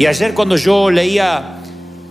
Y ayer cuando yo leía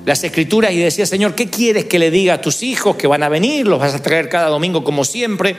las escrituras y decía, Señor, ¿qué quieres que le diga a tus hijos que van a venir? Los vas a traer cada domingo como siempre.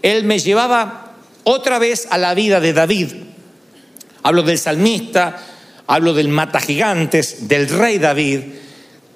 Él me llevaba otra vez a la vida de David. Hablo del salmista, hablo del mata gigantes, del rey David,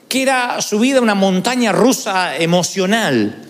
que era su vida una montaña rusa emocional,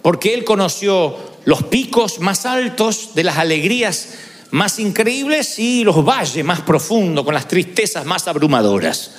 porque él conoció los picos más altos de las alegrías más increíbles y los valles más profundos, con las tristezas más abrumadoras.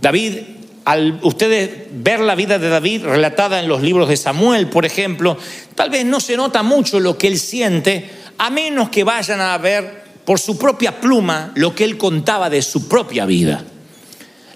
David, al ustedes ver la vida de David relatada en los libros de Samuel, por ejemplo, tal vez no se nota mucho lo que él siente, a menos que vayan a ver por su propia pluma lo que él contaba de su propia vida.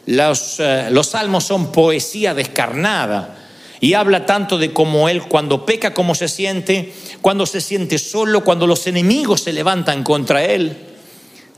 Los, eh, los salmos son poesía descarnada y habla tanto de cómo él cuando peca, cómo se siente, cuando se siente solo, cuando los enemigos se levantan contra él.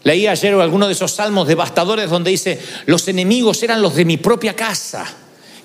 Leí ayer alguno de esos salmos devastadores donde dice, los enemigos eran los de mi propia casa,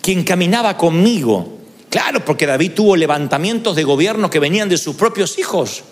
quien caminaba conmigo. Claro, porque David tuvo levantamientos de gobierno que venían de sus propios hijos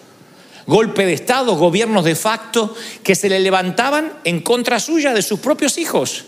golpe de Estado, gobiernos de facto que se le levantaban en contra suya de sus propios hijos.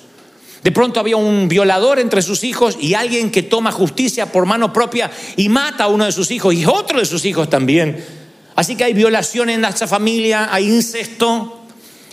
De pronto había un violador entre sus hijos y alguien que toma justicia por mano propia y mata a uno de sus hijos y otro de sus hijos también. Así que hay violación en esa familia, hay incesto,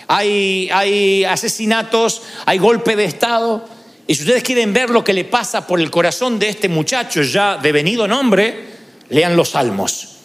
hay asesinatos, hay golpe de Estado. Y si ustedes quieren ver lo que le pasa por el corazón de este muchacho ya devenido nombre, lean los salmos.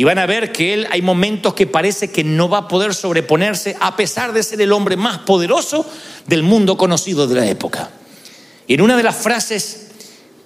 Y van a ver que él hay momentos que parece que no va a poder sobreponerse a pesar de ser el hombre más poderoso del mundo conocido de la época. Y en una de las frases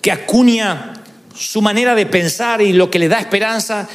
que acuña su manera de pensar y lo que le da esperanza,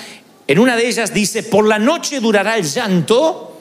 en una de ellas dice, por la noche durará el llanto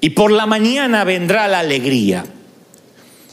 y por la mañana vendrá la alegría.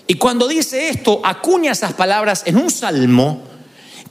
Y cuando dice esto, acuña esas palabras en un salmo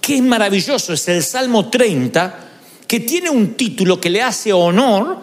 que es maravilloso, es el Salmo 30, que tiene un título que le hace honor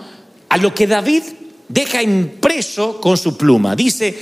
a lo que David deja impreso con su pluma. Dice,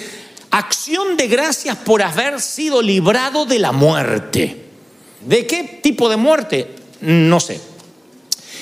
acción de gracias por haber sido librado de la muerte. ¿De qué tipo de muerte? No sé.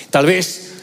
Tal vez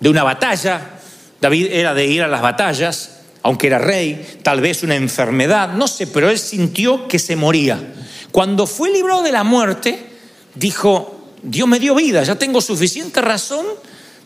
de una batalla. David era de ir a las batallas, aunque era rey. Tal vez una enfermedad, no sé, pero él sintió que se moría. Cuando fue librado de la muerte, dijo, Dios me dio vida, ya tengo suficiente razón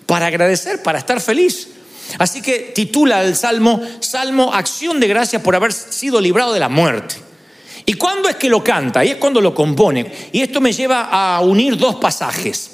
para agradecer, para estar feliz. Así que titula el Salmo, Salmo, acción de gracia por haber sido librado de la muerte. ¿Y cuándo es que lo canta? Y es cuando lo compone. Y esto me lleva a unir dos pasajes.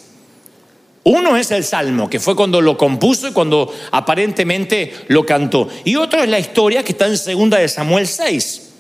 Uno es el Salmo, que fue cuando lo compuso y cuando aparentemente lo cantó. Y otro es la historia que está en segunda de Samuel 6.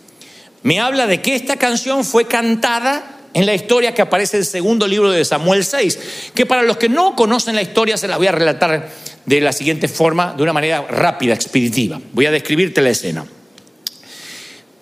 Me habla de que esta canción fue cantada en la historia que aparece en el segundo libro de Samuel 6, que para los que no conocen la historia se la voy a relatar de la siguiente forma, de una manera rápida, expeditiva. Voy a describirte la escena.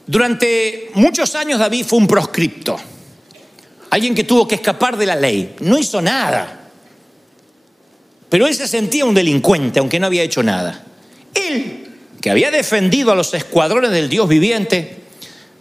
Durante muchos años David fue un proscripto, alguien que tuvo que escapar de la ley, no hizo nada, pero él se sentía un delincuente, aunque no había hecho nada. Él, que había defendido a los escuadrones del Dios viviente,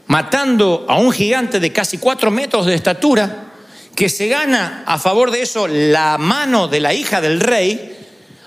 matando a un gigante de casi cuatro metros de estatura, que se gana a favor de eso la mano de la hija del rey,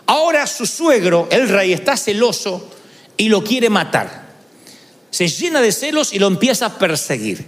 ahora su suegro, el rey, está celoso y lo quiere matar. Se llena de celos y lo empieza a perseguir.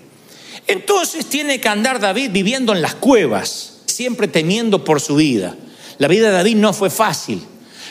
Entonces tiene que andar David viviendo en las cuevas, siempre temiendo por su vida. La vida de David no fue fácil.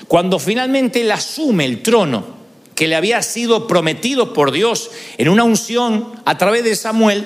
Cuando finalmente él asume el trono, que le había sido prometido por Dios en una unción a través de Samuel,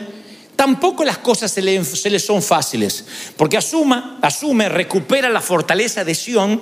tampoco las cosas se le, son fáciles, porque asuma, asume, recupera la fortaleza de Sión,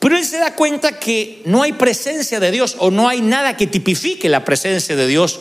pero él se da cuenta que no hay presencia de Dios o no hay nada que tipifique la presencia de Dios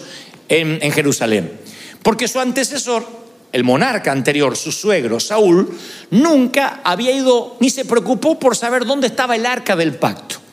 en, en Jerusalén, porque su antecesor el monarca anterior, su suegro, Saúl, nunca había ido ni se preocupó por saber dónde estaba el arca del pacto.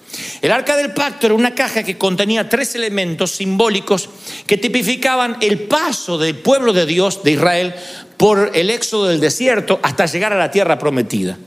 El arca del pacto era una caja que contenía tres elementos simbólicos que tipificaban el paso del pueblo de Dios, de Israel, por el éxodo del desierto hasta llegar a la tierra prometida.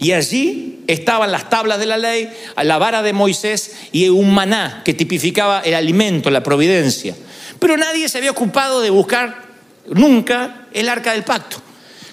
Y allí estaban las tablas de la ley, la vara de Moisés y un maná que tipificaba el alimento, la providencia. Pero nadie se había ocupado de buscar nunca el arca del pacto.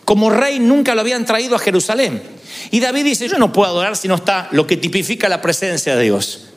Como rey nunca lo habían traído a Jerusalén. Y David dice, yo no puedo adorar si no está lo que tipifica la presencia de Dios.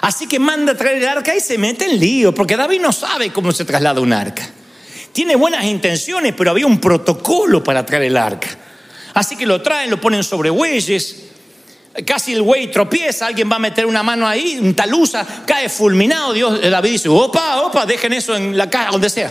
Así que manda a traer el arca y se mete en lío, porque David no sabe cómo se traslada un arca. Tiene buenas intenciones, pero había un protocolo para traer el arca. Así que lo traen, lo ponen sobre bueyes. Casi el buey tropieza, alguien va a meter una mano ahí, un talusa, cae fulminado. Dios, David dice: Opa, opa, dejen eso en la casa, donde sea.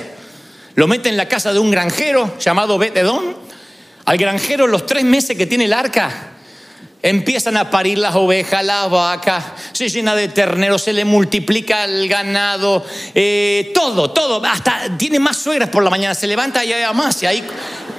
Lo mete en la casa de un granjero llamado Betedón. Al granjero, los tres meses que tiene el arca, empiezan a parir las ovejas, las vacas, se llena de terneros, se le multiplica el ganado, eh, todo, todo, hasta tiene más suegras por la mañana, se levanta y hay más, y ahí,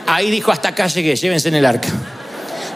ahí dijo hasta acá llegué, llévense en el arca.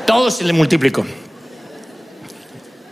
Todo se le multiplicó.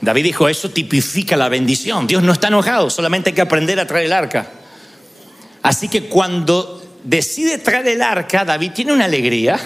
David dijo, eso tipifica la bendición, Dios no está enojado, solamente hay que aprender a traer el arca. Así que cuando decide traer el arca, David tiene una alegría,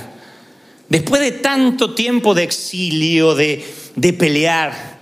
Después de tanto tiempo de exilio, de, de pelear.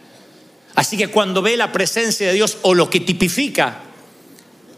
Así que cuando ve la presencia de Dios o lo que tipifica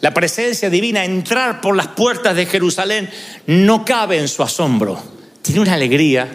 la presencia divina entrar por las puertas de Jerusalén, no cabe en su asombro. Tiene una alegría.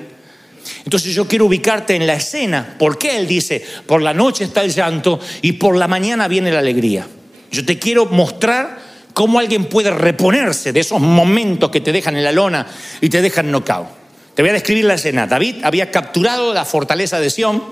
Entonces yo quiero ubicarte en la escena. ¿Por qué él dice, por la noche está el llanto y por la mañana viene la alegría? Yo te quiero mostrar cómo alguien puede reponerse de esos momentos que te dejan en la lona y te dejan knockout. Te voy a describir la escena. David había capturado la fortaleza de Sión,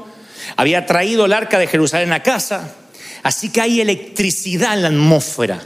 había traído el arca de Jerusalén a casa, así que hay electricidad en la atmósfera.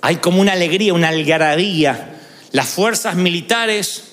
Hay como una alegría, una algarabía. Las fuerzas militares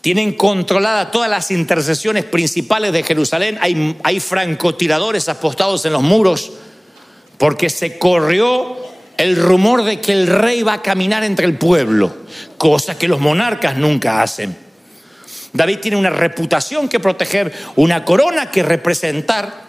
tienen controladas todas las intercesiones principales de Jerusalén. Hay, hay francotiradores apostados en los muros porque se corrió el rumor de que el rey va a caminar entre el pueblo, cosa que los monarcas nunca hacen. David tiene una reputación que proteger, una corona que representar.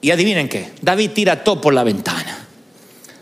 Y adivinen qué, David tira todo por la ventana.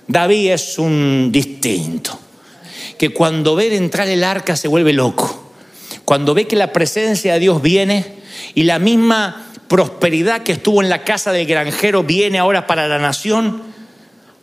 David es un distinto, que cuando ve entrar el arca se vuelve loco. Cuando ve que la presencia de Dios viene y la misma prosperidad que estuvo en la casa del granjero viene ahora para la nación,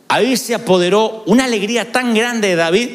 ahí se apoderó una alegría tan grande de David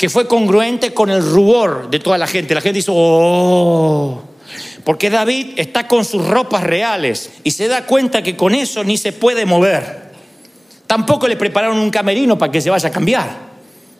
que fue congruente con el rubor de toda la gente. La gente dice, oh, porque David está con sus ropas reales y se da cuenta que con eso ni se puede mover. Tampoco le prepararon un camerino para que se vaya a cambiar,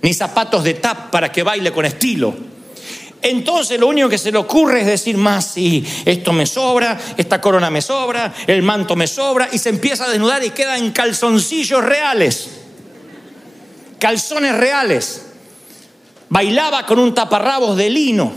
ni zapatos de tap para que baile con estilo. Entonces lo único que se le ocurre es decir más, sí, esto me sobra, esta corona me sobra, el manto me sobra, y se empieza a desnudar y queda en calzoncillos reales, calzones reales bailaba con un taparrabos de lino.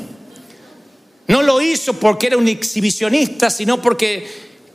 No lo hizo porque era un exhibicionista, sino porque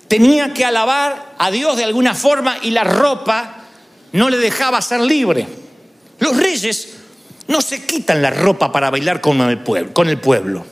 tenía que alabar a Dios de alguna forma y la ropa no le dejaba ser libre. Los reyes no se quitan la ropa para bailar con el pueblo.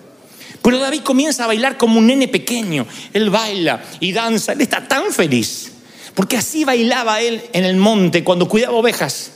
Pero David comienza a bailar como un nene pequeño. Él baila y danza. Él está tan feliz. Porque así bailaba él en el monte cuando cuidaba ovejas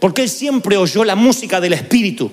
porque él siempre oyó la música del Espíritu.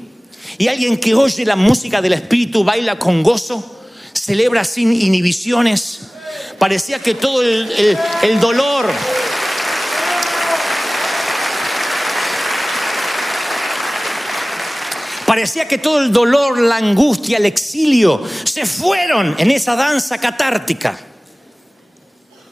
Y alguien que oye la música del Espíritu baila con gozo, celebra sin inhibiciones. Parecía que todo el, el dolor, Parecía que todo el dolor, la angustia, el exilio se fueron en esa danza catártica.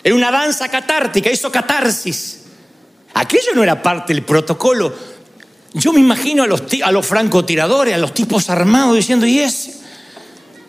Era una danza catártica, hizo catarsis. Aquello no era parte del protocolo. Yo me imagino a los, francotiradores, a los tipos armados diciendo, ¿y ese?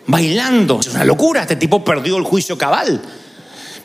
Bailando. Es una locura, este tipo perdió el juicio cabal.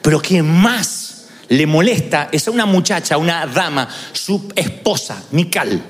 Pero quien más le molesta es a una muchacha, una dama, su esposa, Mical.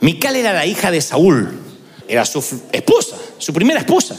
Mical era la hija de Saúl, era su esposa, su primera esposa.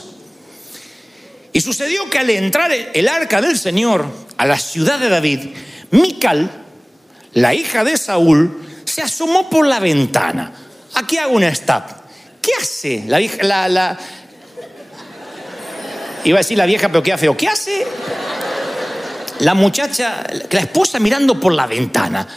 Y sucedió que al entrar el arca del Señor a la ciudad de David, Mical la hija de Saúl, se asomó por la ventana. Aquí hago una stop. ¿Qué hace la vieja? La, Iba a decir la vieja, pero queda feo. ¿Qué hace la muchacha, la esposa mirando por la ventana?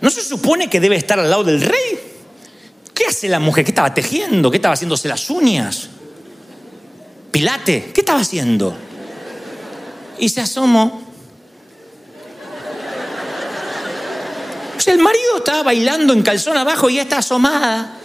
¿No se supone que debe estar al lado del rey? ¿Qué hace la mujer? ¿Qué estaba tejiendo? ¿Qué estaba haciéndose las uñas? Pilate, ¿qué estaba haciendo? Y se asomó el marido estaba bailando en calzón abajo y ella está asomada.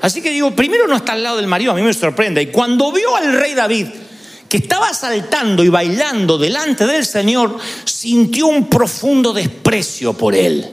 Así que digo, primero no está al lado del marido, a mí me sorprende. Y cuando vio al rey David que estaba saltando y bailando delante del Señor, sintió un profundo desprecio por él.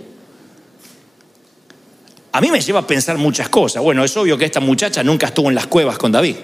A mí me lleva a pensar muchas cosas. Bueno, es obvio que esta muchacha nunca estuvo en las cuevas con David.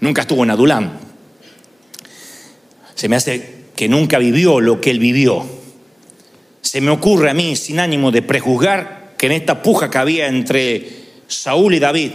Nunca estuvo en Adulán. Se me hace que nunca vivió lo que él vivió. Se me ocurre a mí, sin ánimo de prejuzgar, que en esta puja que había entre Saúl y David,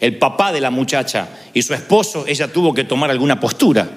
el papá de la muchacha y su esposo, ella tuvo que tomar alguna postura.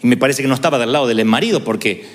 Y me parece que no estaba del lado del marido, porque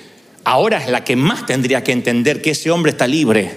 ahora es la que más tendría que entender que ese hombre está libre,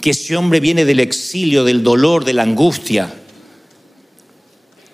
que ese hombre viene del exilio, del dolor, de la angustia.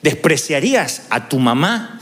¿Despreciarías a tu mamá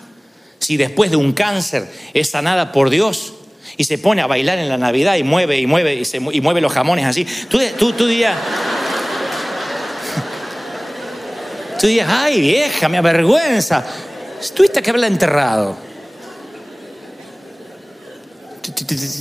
si después de un cáncer es sanada por Dios y se pone a bailar en la Navidad y mueve y mueve y, mueve los jamones así? Tú, tú, tú dirías, Tú dices, ay vieja, me avergüenza. Tuviste que haberla enterrado.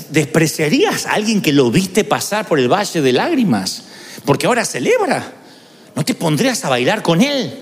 ¿Despreciarías a alguien que lo viste pasar por el valle de lágrimas? Porque ahora celebra. ¿No te pondrías a bailar con él?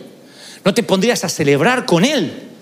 ¿No te pondrías a celebrar con él?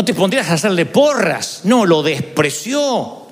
¿No te pondrías a hacerle porras? No, lo despreció.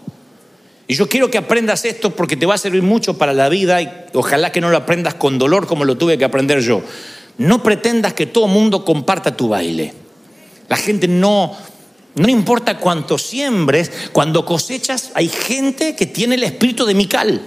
Y yo quiero que aprendas esto porque te va a servir mucho para la vida y ojalá que no lo aprendas con dolor como lo tuve que aprender yo. No pretendas que todo mundo comparta tu baile. La gente no, no importa cuánto siembres, cuando cosechas hay gente que tiene el espíritu de Mical.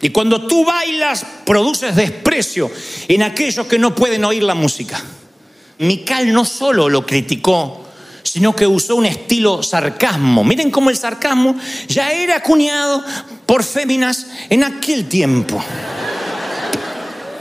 Y cuando tú bailas, produces desprecio en aquellos que no pueden oír la música. Mical no solo lo criticó sino que usó un estilo sarcasmo. Miren cómo el sarcasmo ya era acuñado por féminas en aquel tiempo.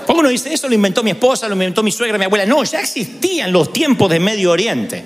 ¿Cómo uno dice eso? Lo inventó mi esposa, lo inventó mi suegra, mi abuela. No, ya existían los tiempos de Medio Oriente.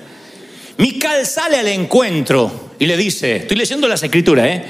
Mical sale al encuentro y le dice, estoy leyendo las escrituras, ¿eh?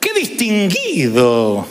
¡Qué distinguido!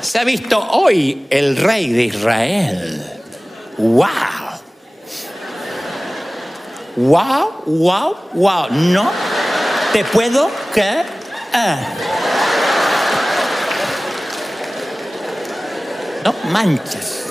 Se ha visto hoy el rey de Israel. ¡Wow! Wow, wow, wow. No te puedo creer. No manches.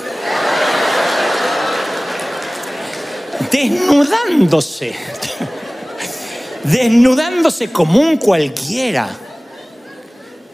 Desnudándose. Desnudándose como un cualquiera.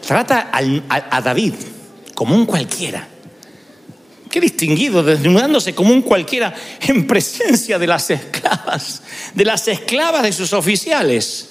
Trata a David como un cualquiera. Qué distinguido, desnudándose como un cualquiera en presencia de las esclavas, de las esclavas de sus oficiales.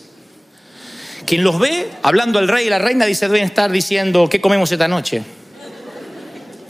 Quien los ve hablando al rey y la reina dice, deben estar diciendo, ¿qué comemos esta noche?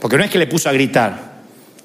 Porque no es que le puso a gritar.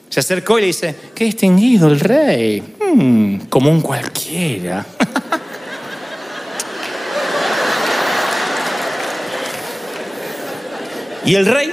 Se acercó y le dice, qué distinguido el rey, hmm, como un cualquiera. y el rey,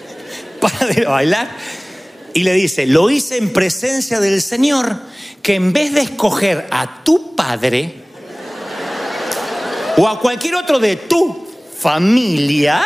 para de bailar, y le dice, lo hice en presencia del Señor, que en vez de escoger a tu padre o a cualquier otro de tu familia,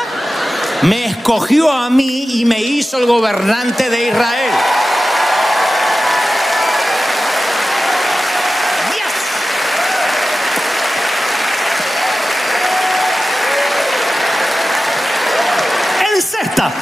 me escogió a mí y me hizo el gobernante de Israel. En sexta.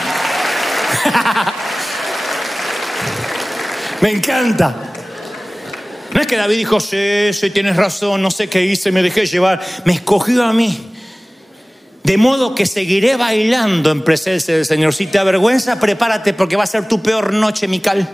Me encanta. No es que David dijo, sí, sí, tienes razón, no sé qué hice, me dejé llevar. Me escogió a mí. De modo que seguiré bailando en presencia del Señor. Si te avergüenza, prepárate porque va a ser tu peor noche, Mical.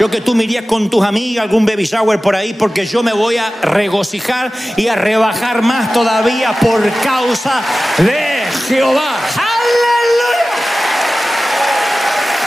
Yo que tú me irías con tus amigas, algún baby shower por ahí, porque yo me voy a regocijar y a rebajar más todavía por causa de Jehová. ¡Aleluya!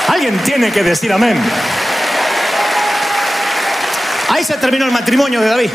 Alguien tiene que decir amén. Ahí se terminó el matrimonio de David.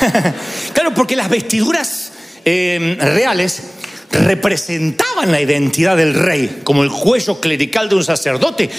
claro, porque las vestiduras em, reales representaban la identidad del rey, como el cuello clerical de un sacerdote,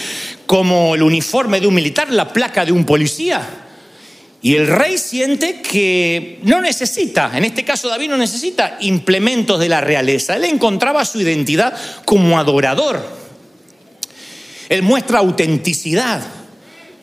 como el uniforme de un militar, la placa de un policía. Y el rey siente que no necesita, en este caso David no necesita implementos de la realeza, él encontraba su identidad como adorador. Él muestra autenticidad.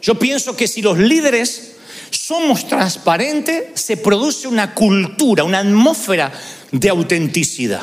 Yo pienso que si los líderes somos transparentes, se produce una cultura, una atmósfera de autenticidad.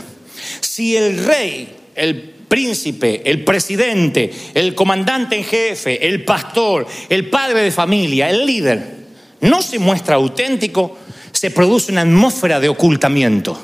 Si el rey, el príncipe, el presidente, el comandante en jefe, el pastor, el padre de familia, el líder, no se muestra auténtico, se produce una atmósfera de ocultamiento.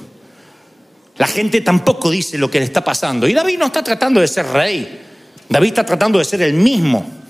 La gente tampoco dice lo que le está pasando. Y David no está tratando de ser rey. David está tratando de ser el mismo.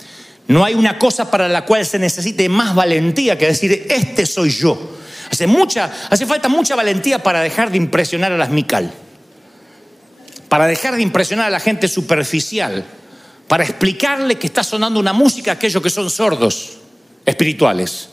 No hay una cosa para la cual se necesite más valentía que decir, este soy yo. Hace, mucha, hace falta mucha valentía para dejar de impresionar a las Mical, para dejar de impresionar a la gente superficial, para explicarle que está sonando una música a aquellos que son sordos espirituales.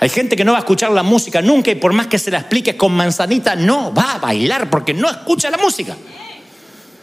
Hay gente que no va a escuchar la música nunca y por más que se la explique con manzanita, no va a bailar porque no escucha la música.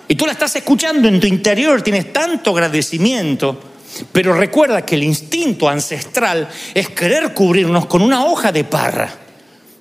Y tú la estás escuchando en tu interior, tienes tanto agradecimiento, pero recuerda que el instinto ancestral es querer cubrirnos con una hoja de parra.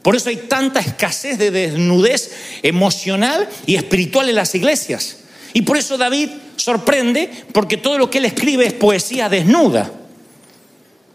Por eso hay tanta escasez de desnudez emocional y espiritual en las iglesias. Y por eso David sorprende porque todo lo que él escribe es poesía desnuda.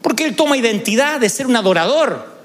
Porque él toma identidad de ser un adorador.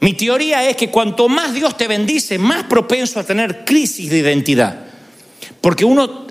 Mi teoría es que cuanto más Dios te bendice, más propenso a tener crisis de identidad. Porque uno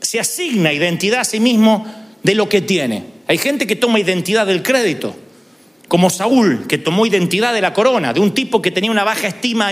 se asigna identidad a sí mismo de lo que tiene. Hay gente que toma identidad del crédito, como Saúl, que tomó identidad de la corona, de un tipo que tenía una baja estima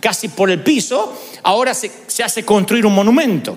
casi por el piso, ahora se, hace construir un monumento.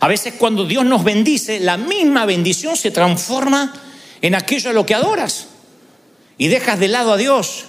A veces cuando Dios nos bendice, la misma bendición se transforma en aquello a lo que adoras y dejas de lado a Dios.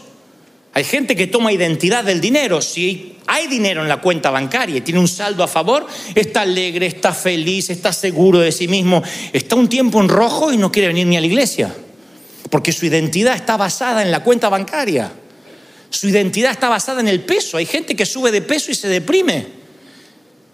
Hay gente que toma identidad del dinero. Si hay dinero en la cuenta bancaria y tiene un saldo a favor, está alegre, está feliz, está seguro de sí mismo, está un tiempo en rojo y no quiere venir ni a la iglesia. Porque su identidad está basada en la cuenta bancaria. Su identidad está basada en el peso. Hay gente que sube de peso y se deprime.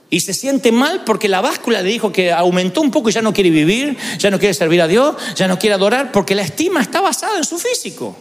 Y se siente mal porque la báscula le dijo que aumentó un poco y ya no quiere vivir, ya no quiere servir a Dios, ya no quiere adorar, porque la estima está basada en su físico.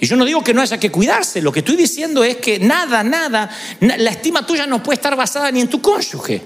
Y yo no digo que no haya que cuidarse, lo que estoy diciendo es que nada, nada, la estima tuya no puede estar basada ni en tu cónyuge.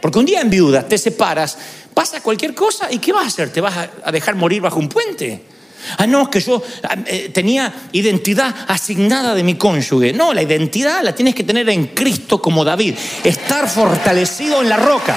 Porque un día en viuda te separas, pasa cualquier cosa y ¿qué vas a hacer? ¿Te vas a dejar morir bajo un puente? Ah, no, que yo ah, eh, tenía identidad asignada de mi cónyuge. No, la identidad la tienes que tener en Cristo como David. Estar fortalecido en la roca.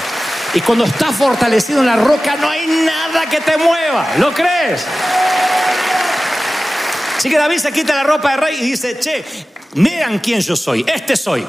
Y cuando estás fortalecido en la roca no hay nada que te mueva. ¿Lo crees? Así que David se quita la ropa de rey y dice, che, vean quién yo soy. Este soy.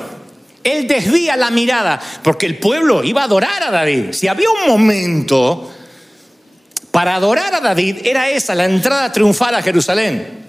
Él desvía la mirada porque el pueblo iba a adorar a David. Si había un momento para adorar a David era esa, la entrada triunfal a Jerusalén.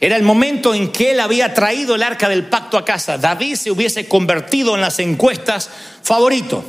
Era el momento en que él había traído el arca del pacto a casa. David se hubiese convertido en las encuestas favorito.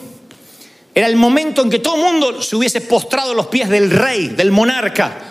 Era el momento en que todo el mundo se hubiese postrado a los pies del rey, del monarca,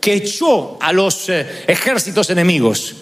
que echó a los eh, ejércitos enemigos.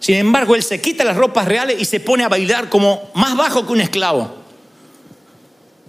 Sin embargo, él se quita las ropas reales y se pone a bailar como más bajo que un esclavo.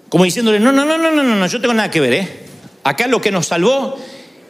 Como diciéndole, no, no, no, no, no, no, yo tengo nada que ver, ¿eh? Acá lo que nos salvó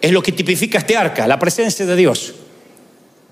es lo que tipifica este arca, la presencia de Dios.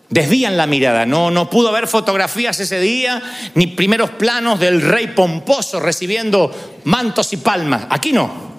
Desvían la mirada, no, no pudo haber fotografías ese día, ni primeros planos del rey pomposo recibiendo mantos y palmas. Aquí no.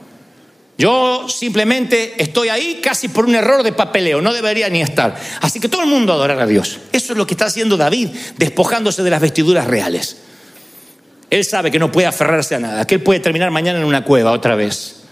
Yo simplemente estoy ahí casi por un error de papeleo, no debería ni estar. Así que todo el mundo adorar a Dios. Eso es lo que está haciendo David, despojándose de las vestiduras reales. Él sabe que no puede aferrarse a nada, que él puede terminar mañana en una cueva otra vez.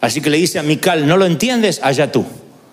Así que le dice a Mical, ¿no lo entiendes? Allá tú.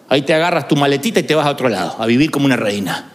Ahí te agarras tu maletita y te vas a otro lado, a vivir como una reina.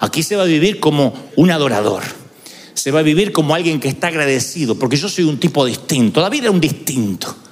Aquí se va a vivir como un adorador. Se va a vivir como alguien que está agradecido, porque yo soy un tipo distinto. David era un distinto.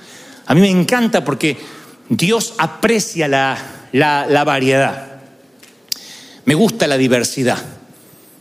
A mí me encanta porque Dios aprecia la, la variedad. Me gusta la diversidad.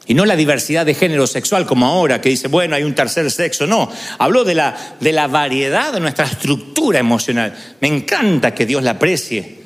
Y no la diversidad de género sexual como ahora, que dice, bueno, hay un tercer sexo. No, habló de la, de la variedad de nuestra estructura emocional. Me encanta que Dios la aprecie.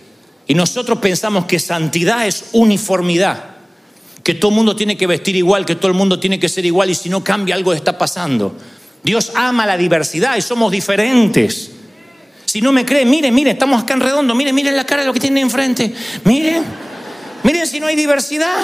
Y nosotros pensamos que santidad es uniformidad, que todo el mundo tiene que vestir igual, que todo el mundo tiene que ser igual y si no cambia algo está pasando. Dios ama la diversidad y somos diferentes. Si no me creen, miren, miren, estamos acá en redondo, miren, miren la cara de lo que tienen enfrente. Miren, miren si no hay diversidad.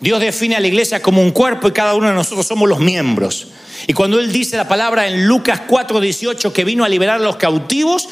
Dios define a la iglesia como un cuerpo y cada uno de nosotros somos los miembros. Y cuando Él dice la palabra en Lucas 4:18 que vino a liberar a los cautivos,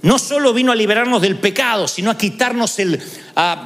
no solo vino a liberarnos del pecado, sino a quitarnos el,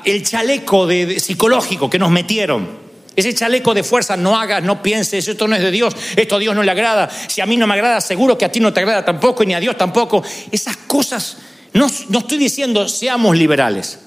el chaleco de, psicológico que nos metieron. Ese chaleco de fuerza, no hagas, no pienses, esto no es de Dios, esto a Dios no le agrada. Si a mí no me agrada, seguro que a ti no te agrada tampoco, ni a Dios tampoco. Esas cosas, no, no estoy diciendo seamos liberales.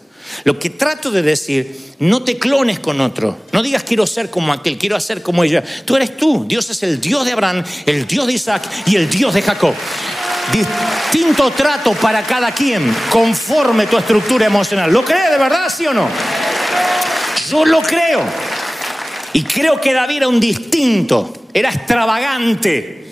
Lo que trato de decir, no te clones con otro. No digas quiero ser como aquel, quiero hacer como ella. Tú eres tú. Dios es el Dios de Abraham, el Dios de Isaac y el Dios de Jacob. Distinto trato para cada quien, conforme tu estructura emocional. ¿Lo crees de verdad, sí o no? Yo lo creo. Y creo que David era un distinto, era extravagante.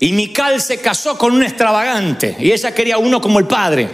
Y Mical se casó con un extravagante. Y ella quería uno como el padre.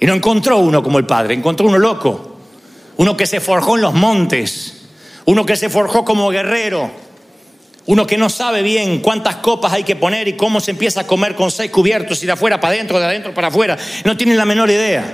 Y no encontró uno como el padre, encontró uno loco. Uno que se forjó en los montes. Uno que se forjó como guerrero. Uno que no sabe bien cuántas copas hay que poner y cómo se empieza a comer con seis cubiertos y de afuera para adentro, de adentro para afuera. No tiene la menor idea.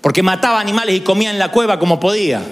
Porque mataba animales y comía en la cueva como podía.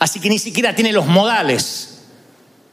Así que ni siquiera tiene los modales.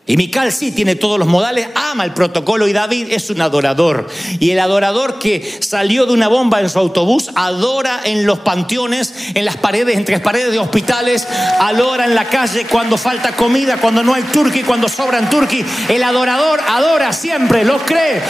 Y Mical sí tiene todos los modales, ama el protocolo y David es un adorador. Y el adorador que salió de una bomba en su autobús adora en los panteones, en las paredes, entre las paredes de hospitales, adora en la calle cuando falta comida, cuando no hay turqui, cuando sobran turqui. El adorador adora siempre, lo cree.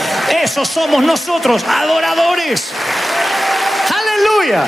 Eso somos nosotros, adoradores. Aleluya.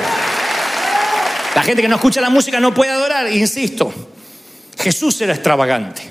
La gente que no escucha la música no puede adorar, insisto. Jesús era extravagante.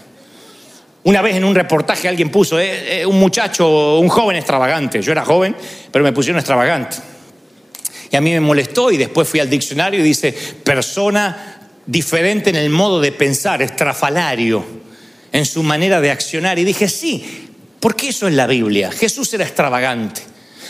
Una vez en un reportaje alguien puso, eh, eh, un muchacho, un joven extravagante. Yo era joven, pero me pusieron extravagante. Y a mí me molestó y después fui al diccionario y dice, persona diferente en el modo de pensar, estrafalario, en su manera de accionar. Y dije, sí, porque eso es la Biblia. Jesús era extravagante.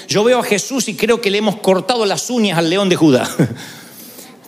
Yo veo a Jesús y creo que le hemos cortado las uñas al león de Judá.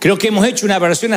Creo que hemos hecho una versión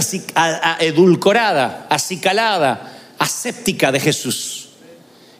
edulcorada, acicalada, aséptica de Jesús.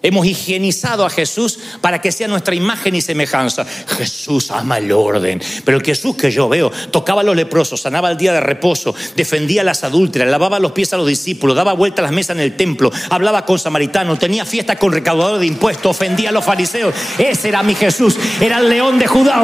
Hemos higienizado a Jesús para que sea nuestra imagen y semejanza. Jesús ama el orden. Pero el Jesús que yo veo tocaba a los leprosos, sanaba el día de reposo, defendía a las adúlteras, lavaba los pies a los discípulos, daba vuelta a las mesas en el templo, hablaba con samaritanos, tenía fiesta con recaudadores de impuestos, ofendía a los fariseos. Ese era mi Jesús, era el león de Judá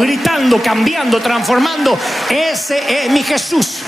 gritando, cambiando, transformando. Ese es mi Jesús.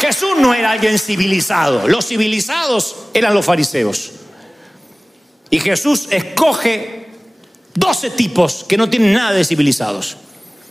Jesús no era alguien civilizado. Los civilizados eran los fariseos. Y Jesús escoge 12 tipos que no tienen nada de civilizados.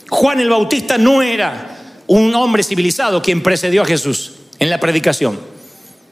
Juan el Bautista no era un hombre civilizado quien precedió a Jesús en la predicación.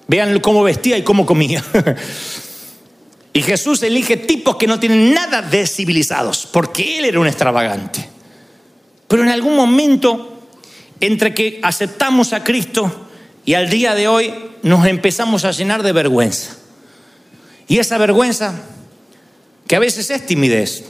Vean cómo vestía y cómo comía. Y Jesús elige tipos que no tienen nada de civilizados, porque Él era un extravagante. Pero en algún momento, entre que aceptamos a Cristo y al día de hoy, nos empezamos a llenar de vergüenza. Y esa vergüenza, que a veces es timidez,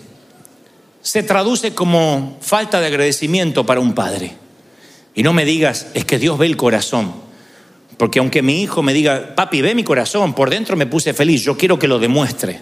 se traduce como falta de agradecimiento para un padre. Y no me digas, es que Dios ve el corazón. Porque aunque mi hijo me diga, papi, ve mi corazón, por dentro me puse feliz, yo quiero que lo demuestre.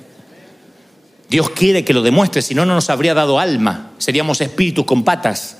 Dios quiere que lo demuestre, si no, no nos habría dado alma, seríamos espíritus con patas.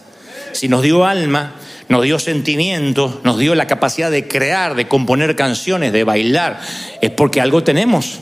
Si nos dio alma, nos dio sentimientos, nos dio la capacidad de crear, de componer canciones, de bailar, es porque algo tenemos.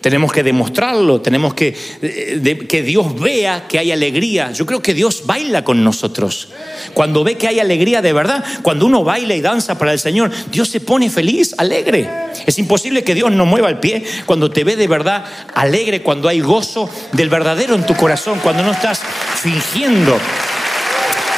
Tenemos que demostrarlo, tenemos que eh, que Dios vea que hay alegría. Yo creo que Dios baila con nosotros. Cuando ve que hay alegría de verdad, cuando uno baila y danza para el Señor, Dios se pone feliz, alegre. Es imposible que Dios no mueva el pie cuando te ve de verdad alegre, cuando hay gozo del verdadero en tu corazón, cuando no estás fingiendo.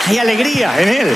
Hay alegría en Él.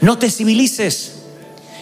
No te civilices.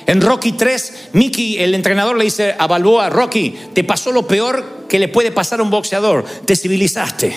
En Rocky 3, Mickey, el entrenador, le dice a Rocky, te pasó lo peor que le puede pasar a un boxeador, te civilizaste,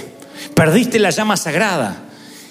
perdiste la llama sagrada.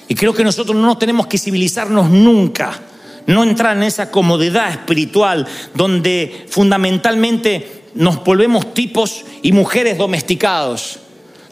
Y creo que nosotros no tenemos que civilizarnos nunca, no entrar en esa comodidad espiritual donde fundamentalmente nos volvemos tipos y mujeres domesticados,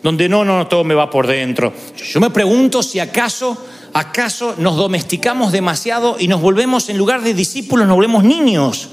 donde no, no, todo me va por dentro. Yo me pregunto si acaso ¿Acaso nos domesticamos demasiado y nos volvemos, en lugar de discípulos, nos volvemos niños?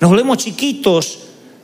Nos volvemos chiquitos,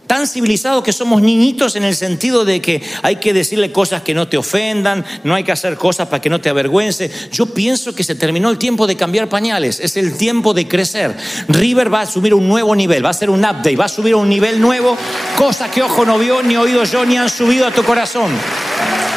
tan civilizados que somos niñitos en el sentido de que hay que decirle cosas que no te ofendan, no hay que hacer cosas para que no te avergüence. Yo pienso que se terminó el tiempo de cambiar pañales, es el tiempo de crecer. River va a subir un nuevo nivel, va a hacer un update, va a subir a un nivel nuevo, cosas que ojo no vio, ni oído yo, ni han subido a tu corazón.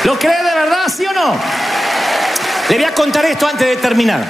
¿Lo cree de verdad, sí o no? Le voy a contar esto antes de terminar.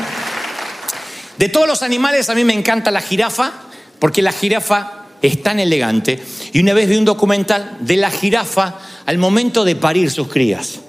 De todos los animales a mí me encanta la jirafa, porque la jirafa es tan elegante. Y una vez vi un documental de la jirafa al momento de parir sus crías.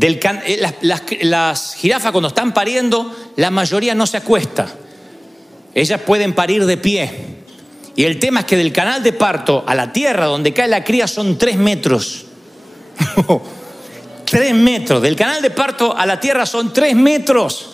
Eh, las, las jirafas cuando están pariendo, la mayoría no se acuesta. Ellas pueden parir de pie. Y el tema es que del canal de parto a la tierra donde cae la cría son tres metros. tres metros. Del canal de parto a la tierra son tres metros.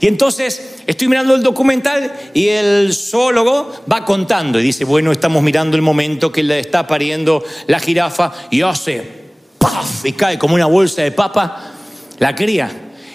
Y entonces estoy mirando el documental y el zoólogo va contando y dice, bueno, estamos mirando el momento que le está pariendo la jirafa y hace ¡paf! y cae como una bolsa de papa la cría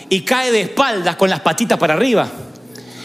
y cae de espaldas con las patitas para arriba.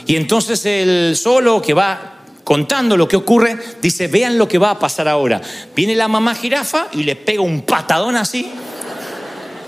Y entonces el zoólogo que va contando lo que ocurre, dice, vean lo que va a pasar ahora. Viene la mamá jirafa y le pega un patadón así,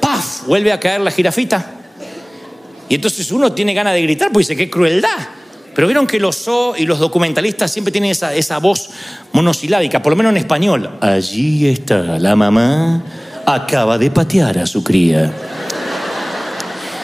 ¡paf! Vuelve a caer la jirafita y entonces uno tiene ganas de gritar, pues dice, qué crueldad. Pero vieron que los zoo y los documentalistas siempre tienen esa, esa voz monosilábica, por lo menos en español. Allí está la mamá, acaba de patear a su cría.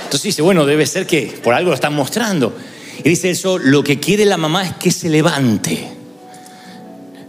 Entonces dice, bueno, debe ser que por algo lo están mostrando. Y dice eso, lo que quiere la mamá es que se levante.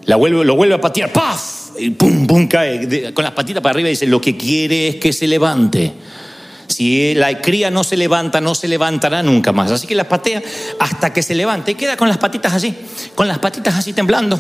La vuelve, lo vuelve a patear, ¡paf! Y pum, pum, cae con las patitas para arriba y dice, lo que quiere es que se levante. Si la cría no se levanta, no se levantará nunca más. Así que la patea hasta que se levante y queda con las patitas así, con las patitas así temblando.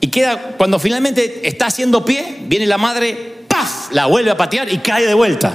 Y queda, cuando finalmente está haciendo pie, viene la madre, ¡paf! La vuelve a patear y cae de vuelta.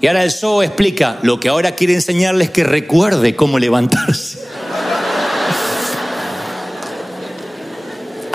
Y ahora el zoo explica, lo que ahora quiere enseñarles es que recuerde cómo levantarse.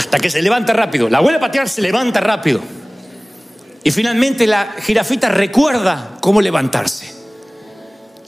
Hasta que se levanta rápido. La vuelve a patear, se levanta rápido. Y finalmente la jirafita recuerda cómo levantarse.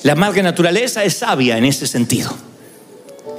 La madre naturaleza es sabia en ese sentido.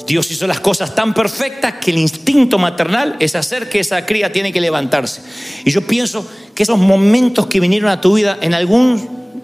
Dios hizo las cosas tan perfectas que el instinto maternal es hacer que esa cría tiene que levantarse. Y yo pienso que esos momentos que vinieron a tu vida en algún,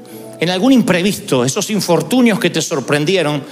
en algún imprevisto, esos infortunios que te sorprendieron,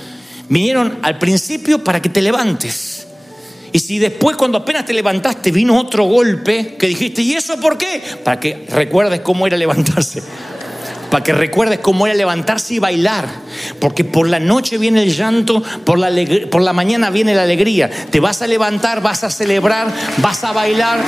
vinieron al principio para que te levantes y si después cuando apenas te levantaste vino otro golpe que dijiste, ¿y eso por qué? Para que recuerdes cómo era levantarse. Para que recuerdes cómo era levantarse y bailar. Porque por la noche viene el llanto, por la, por la mañana viene la alegría. Te vas a levantar, vas a celebrar, vas a bailar.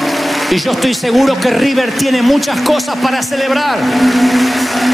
Y yo estoy seguro que River tiene muchas cosas para celebrar.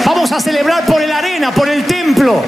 Vamos a celebrar por el arena, por el templo.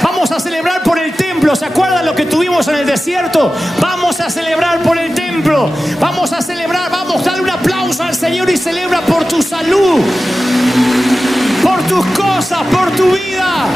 Vamos a celebrar por el templo. ¿Se acuerdan lo que tuvimos en el desierto? Vamos a celebrar por el templo. Vamos a celebrar. Vamos, a darle un aplauso al Señor y celebra por tu salud. Tus cosas, por tu vida.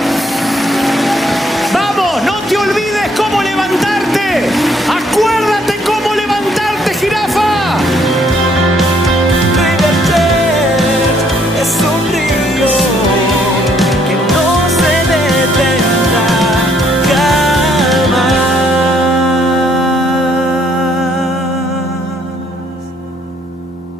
Vamos, no te olvides cómo levantarte.